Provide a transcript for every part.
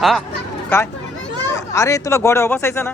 हा? काय? अरे तुला घोड्यावर बसायचं ना?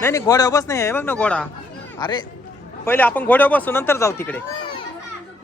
नाही नाही घोड्यावर बस नाही आहे बघ ना घोडा. अरे पहिले आपण घोड्यावर बसू नंतर जाऊ तिकडे.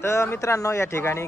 तर मित्रांनो या ठिकाणी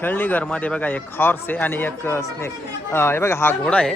खेळणी घरमध्ये बघा एक हॉर्स आहे आणि एक स्नेक हे बघा हा घोडा आहे.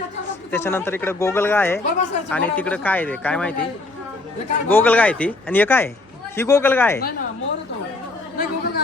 त्याच्यानंतर इकडे गोगलगाय आहे. आणि तिकडे काय आहे ते काय माहिती? गोगलगाय आहे ती. आणि हे काय आहे? ही गोगलगाय आहे.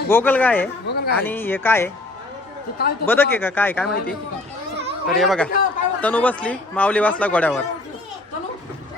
गोगलगाय आहे. आणि हे काय आहे? बदक आहे का? काय काय माहिती? तर हे बघा तनू बसली माऊली बसला घोड्यावर.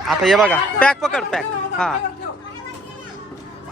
आता हे बघा पॅक पकड पॅक. हा.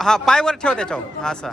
हा पायवर ठेव त्याच्यावर. हा असा.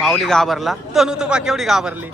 माऊली घाबरला. तनू तू बा केवढी घाबरली.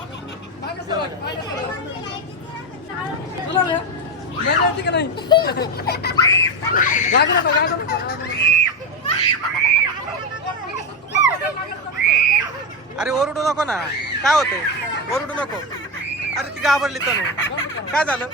अरे ओरडू नको ना. काय होते ओरडू नको. अरे ती घाबरली तनू. काय झालं?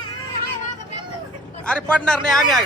अरे पडणार नाही आम्ही आहे.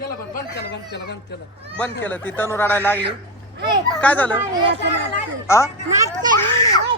बंद बंद केलं बंद केलं बंद केलं. बंद केलं ती तनू रडायला लागली. काय झालं?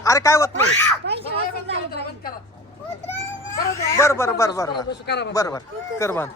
अरे काय होत नाही? बर बर बर बर. बर. बर कर बंद.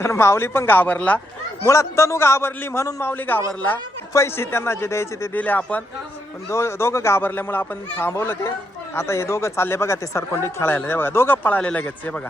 तर माऊली पण घाबरला. मुळात तनू घाबरली म्हणून माऊली घाबरला. पैसे त्यांना जे द्यायचे ते दिले आपण. पण दो दोघं घाबरल्यामुळे आपण थांबवलं ते. आता हे दोघं चालले बघा ते सरकोंडी खेळायला. हे बघा दोघं पळाले लगेच हे बघा.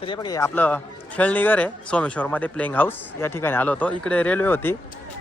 तर हे बघा हे आपलं खेळणीघर आहे सोमेश्वरमध्ये प्लेइंग हाऊस या ठिकाणी आलो होतो. इकडे रेल्वे होती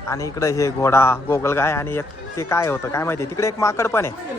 आणि इकडे हे घोडा गोगलगाय आणि एक ते काय होतं काय माहिती. तिकडे एक माकड पण आहे.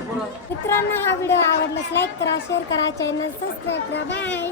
मित्रांना हा व्हिडिओ आवडल्यास लाईक करा शेअर करा चॅनल सबस्क्राईब करा. बाय